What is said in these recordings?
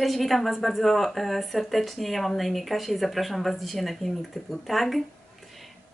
Cześć, witam Was bardzo e, serdecznie. Ja mam na imię Kasia i zapraszam Was dzisiaj na filmik typu tag.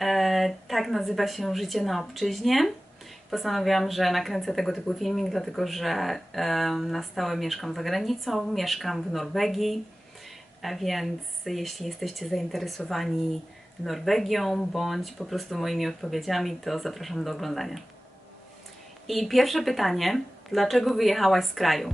E, tag nazywa się Życie na obczyźnie. Postanowiłam, że nakręcę tego typu filmik, dlatego że e, na stałe mieszkam za granicą, mieszkam w Norwegii, e, więc jeśli jesteście zainteresowani Norwegią bądź po prostu moimi odpowiedziami, to zapraszam do oglądania. I pierwsze pytanie, dlaczego wyjechałaś z kraju?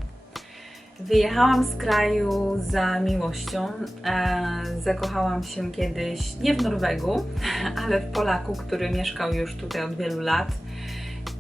Wyjechałam z kraju za miłością. E, zakochałam się kiedyś nie w Norwegu, ale w Polaku, który mieszkał już tutaj od wielu lat.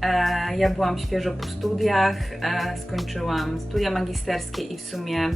E, ja byłam świeżo po studiach, e, skończyłam studia magisterskie i w sumie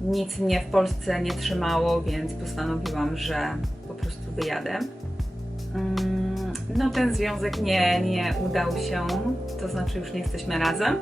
nic mnie w Polsce nie trzymało, więc postanowiłam, że po prostu wyjadę. Mm, No, ten związek nie, nie udał się, to znaczy już nie jesteśmy razem,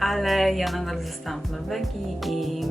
ale ja nadal zostałam w Norwegii i,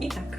i tak.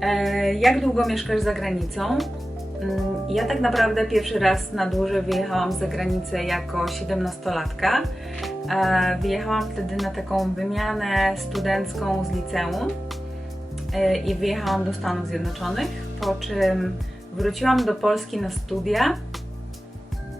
E, jak długo mieszkasz za granicą? Mm, Ja tak naprawdę pierwszy raz na dłużej wyjechałam za granicę jako 17-latka. E, Wyjechałam wtedy na taką wymianę studencką z liceum e, i wyjechałam do Stanów Zjednoczonych, po czym wróciłam do Polski na studia.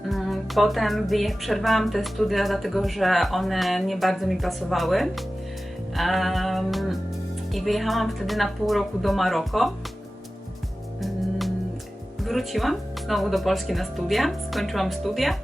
Mm, Potem przerwałam te studia, dlatego że one nie bardzo mi pasowały. I wyjechałam wtedy na pół roku do Maroko. Mm, Wróciłam znowu do Polski na studia, skończyłam studia.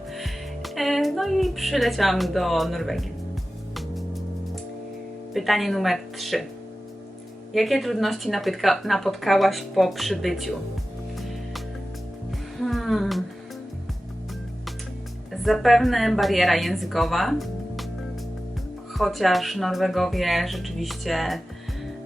e, No i przyleciałam do Norwegii. Pytanie numer 3. Jakie trudności napotka- napotkałaś po przybyciu? Zapewne bariera językowa, chociaż Norwegowie rzeczywiście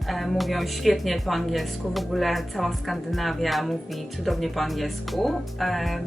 e, mówią świetnie po angielsku. W ogóle cała Skandynawia mówi cudownie po angielsku. E,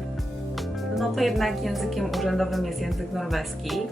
no to jednak językiem urzędowym jest język norweski,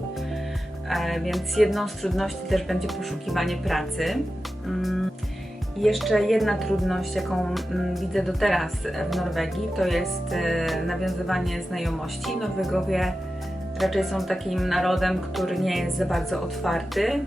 e, więc jedną z trudności też będzie poszukiwanie pracy. Jeszcze jedna trudność, jaką mm, widzę do teraz w Norwegii, to jest e, nawiązywanie znajomości. Norwegowie raczej są takim narodem, który nie jest za bardzo otwarty.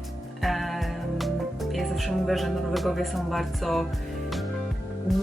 Ja zawsze mówię, że Norwegowie są bardzo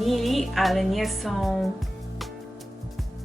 mili, ale nie są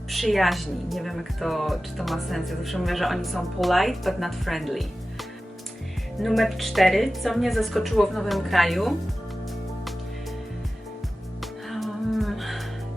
przyjaźni. Nie wiem, jak to, czy to ma sens. Ja zawsze mówię, że oni są polite, but not friendly. Numer cztery. Co mnie zaskoczyło w nowym kraju?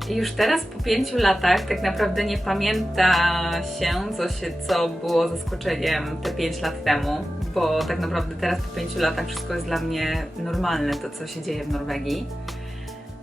Już teraz po pięciu latach tak naprawdę nie pamięta się, co, się, co było zaskoczeniem te pięć lat temu, bo tak naprawdę teraz po pięciu latach wszystko jest dla mnie normalne, to co się dzieje w Norwegii.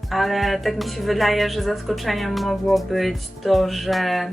Ale tak mi się wydaje, że zaskoczeniem mogło być to, że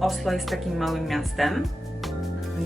Oslo jest takim małym miastem.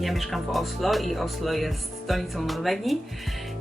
Ja mieszkam w Oslo i Oslo jest stolicą Norwegii.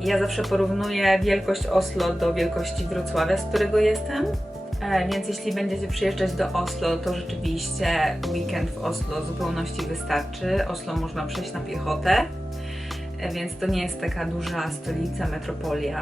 Ja zawsze porównuję wielkość Oslo do wielkości Wrocławia, z którego jestem. E, Więc jeśli będziecie przyjeżdżać do Oslo, to rzeczywiście weekend w Oslo w zupełności wystarczy. Oslo można przejść na piechotę, e, więc to nie jest taka duża stolica, metropolia.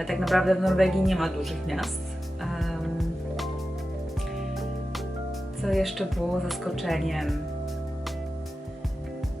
E, Tak naprawdę w Norwegii nie ma dużych miast. Co jeszcze było zaskoczeniem?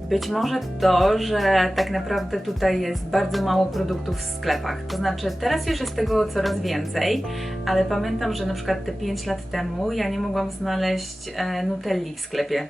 Być może to, że tak naprawdę tutaj jest bardzo mało produktów w sklepach. To znaczy, teraz już jest tego coraz więcej, ale pamiętam, że na przykład te 5 lat temu ja nie mogłam znaleźć e, Nutelli w sklepie,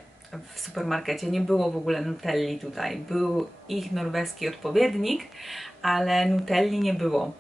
w supermarkecie. Nie było w ogóle Nutelli tutaj. Był ich norweski odpowiednik, ale Nutelli nie było.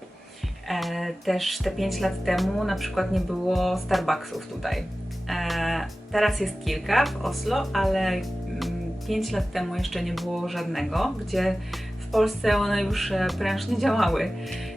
E, też te 5 lat temu na przykład nie było Starbucksów tutaj. E, teraz jest kilka w Oslo, ale mm, 5 lat temu jeszcze nie było żadnego, gdzie w Polsce one już e, prężnie działały.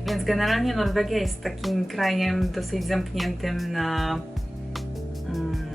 Więc generalnie Norwegia jest takim krajem dosyć zamkniętym na mm,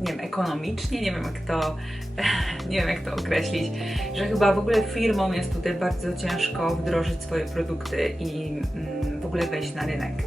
nie wiem, ekonomicznie, nie wiem jak to, nie wiem jak to określić, że chyba w ogóle firmom jest tutaj bardzo ciężko wdrożyć swoje produkty i mm, w ogóle wejść na rynek.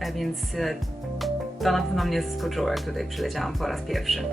E, Więc e, to na pewno mnie zaskoczyło, jak tutaj przyleciałam po raz pierwszy.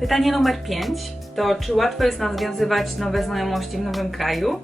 Pytanie numer 5 to czy łatwo jest nawiązywać nowe znajomości w nowym kraju?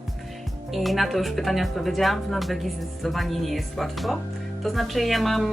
I na to już pytanie odpowiedziałam. W Norwegii zdecydowanie nie jest łatwo. To znaczy, ja mam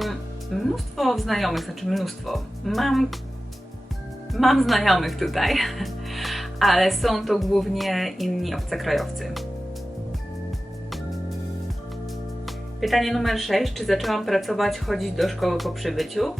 mnóstwo znajomych, znaczy mnóstwo. Mam, mam znajomych tutaj, ale są to głównie inni obcokrajowcy. Pytanie numer 6. Czy zaczęłam pracować, chodzić do szkoły po przybyciu?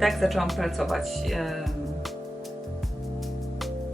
Tak, zaczęłam pracować. em,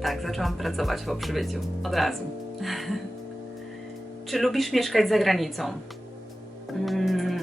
tak, zaczęłam pracować po przybyciu. Od razu. Czy lubisz mieszkać za granicą? Mm,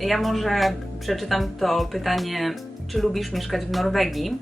ja może przeczytam to pytanie, czy lubisz mieszkać w Norwegii?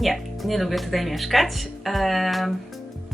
Nie, nie lubię tutaj mieszkać.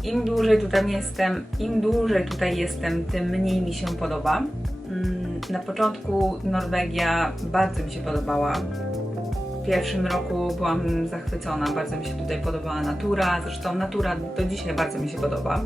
Im dłużej tutaj jestem, im dłużej tutaj jestem, tym mniej mi się podoba. Mm, Na początku Norwegia bardzo mi się podobała. W pierwszym roku byłam zachwycona, bardzo mi się tutaj podobała natura, zresztą natura do dzisiaj bardzo mi się podoba.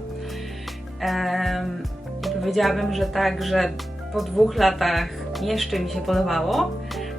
I powiedziałabym, że tak, że po dwóch latach jeszcze mi się podobało,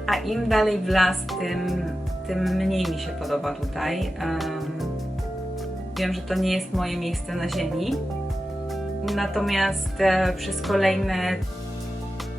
a im dalej w las, tym, tym mniej mi się podoba tutaj. Em, wiem, że to nie jest moje miejsce na ziemi, natomiast e, przez kolejne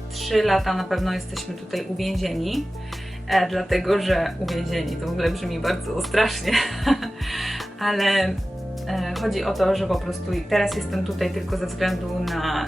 trzy lata na pewno jesteśmy tutaj uwięzieni, e, dlatego że uwięzieni to w ogóle brzmi bardzo strasznie, ale e, chodzi o to, że po prostu teraz jestem tutaj tylko ze względu na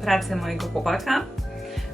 pracę mojego chłopaka,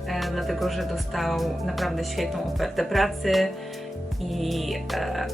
e, dlatego że dostał naprawdę świetną ofertę pracy i, e,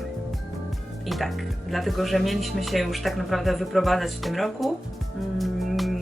i tak, dlatego że mieliśmy się już tak naprawdę wyprowadzać w tym roku. Mm,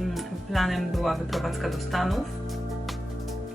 Planem była wyprowadzka do Stanów.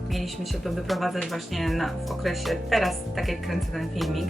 Mieliśmy się to wyprowadzać właśnie na, w okresie, teraz tak jak kręcę ten filmik,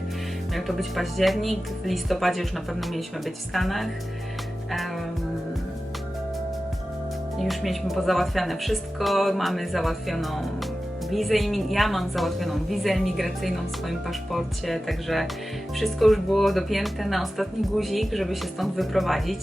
miał to być październik, w listopadzie już na pewno mieliśmy być w Stanach. Em, już mieliśmy pozałatwiane wszystko, mamy załatwioną wizę, ja mam załatwioną wizę imigracyjną w swoim paszporcie, także wszystko już było dopięte na ostatni guzik, żeby się stąd wyprowadzić.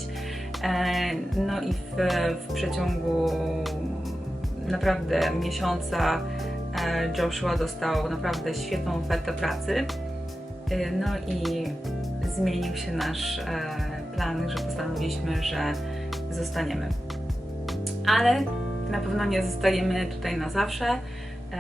E, No i w, w przeciągu naprawdę miesiąca e, Joshua dostał naprawdę świetną ofertę pracy. E, No i zmienił się nasz plan, że postanowiliśmy, że zostaniemy. Ale na pewno nie zostajemy tutaj na zawsze,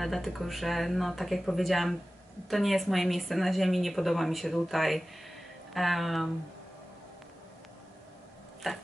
dlatego że, no tak jak powiedziałam, to nie jest moje miejsce na ziemi, nie podoba mi się tutaj. Tak.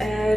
E,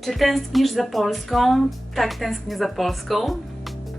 czy tęsknisz za Polską? Tak, tęsknię za Polską.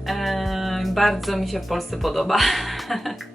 E, bardzo mi się w Polsce podoba.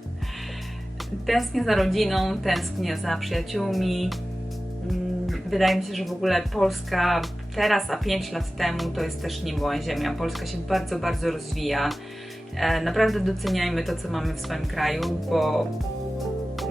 tęsknię za rodziną, tęsknię za przyjaciółmi. Mm, Wydaje mi się, że w ogóle Polska teraz, a 5 lat temu to jest też nie była ziemia. Polska się bardzo, bardzo rozwija. E, Naprawdę doceniajmy to, co mamy w swoim kraju, bo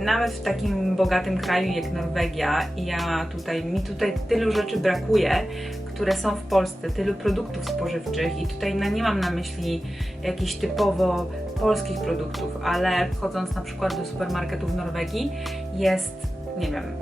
nawet w takim bogatym kraju jak Norwegia, ja tutaj, mi tutaj tylu rzeczy brakuje, które są w Polsce, tylu produktów spożywczych i tutaj no, nie mam na myśli jakichś typowo polskich produktów, ale wchodząc na przykład do supermarketu w Norwegii jest, nie wiem,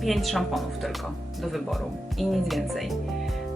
pięć szamponów tylko do wyboru i nic więcej.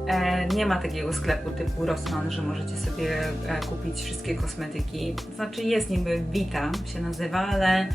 E, nie ma takiego sklepu typu Rossmann, że możecie sobie e, kupić wszystkie kosmetyki. Znaczy jest niby Vita się nazywa, ale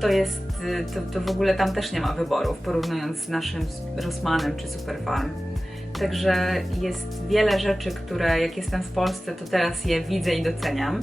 to jest, y, to, to w ogóle tam też nie ma wyborów, porównując z naszym Rossmannem czy Superfarm. Także jest wiele rzeczy, które jak jestem w Polsce, to teraz je widzę i doceniam.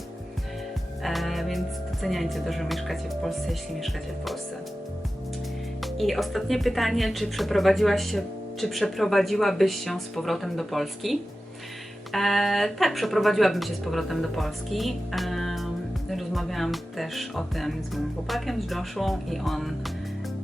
E, więc doceniajcie to, że mieszkacie w Polsce, jeśli mieszkacie w Polsce. I ostatnie pytanie, czy przeprowadziłaś się, czy przeprowadziłabyś się z powrotem do Polski? E, tak, przeprowadziłabym się z powrotem do Polski. E, rozmawiałam też o tym z moim chłopakiem, z Joshua i on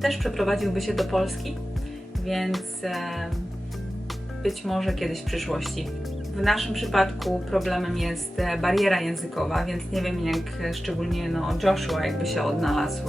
też przeprowadziłby się do Polski, więc być może kiedyś w przyszłości. W naszym przypadku problemem jest e, bariera językowa, więc nie wiem jak szczególnie no, Joshua jakby się odnalazł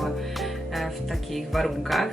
e, w takich warunkach.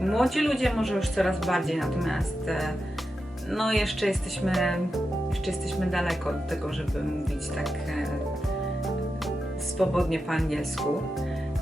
Młodzi ludzie może już coraz bardziej, natomiast e, no jeszcze jesteśmy, jeszcze jesteśmy daleko od tego, żeby mówić tak swobodnie po angielsku.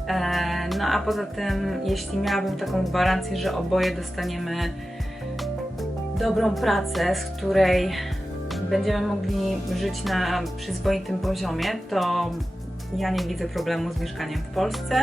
E, No a poza tym, jeśli miałabym taką gwarancję, że oboje dostaniemy dobrą pracę, z której będziemy mogli żyć na przyzwoitym poziomie, to ja nie widzę problemu z mieszkaniem w Polsce.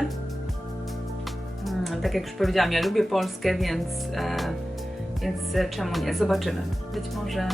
Mm, Tak jak już powiedziałam, ja lubię Polskę, więc, e, więc czemu nie? Zobaczymy. Być może,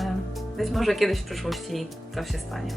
być może kiedyś w przyszłości to się stanie.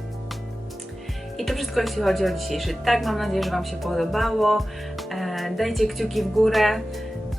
I to wszystko jeśli chodzi o dzisiejszy tag. Mam nadzieję, że Wam się podobało. E, dajcie kciuki w górę.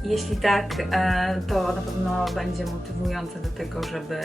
Jeśli tak, e, to na pewno będzie motywujące do tego, żeby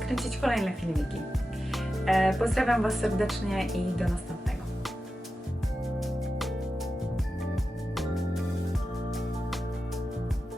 kręcić kolejne filmiki. E, pozdrawiam Was serdecznie i do następnego.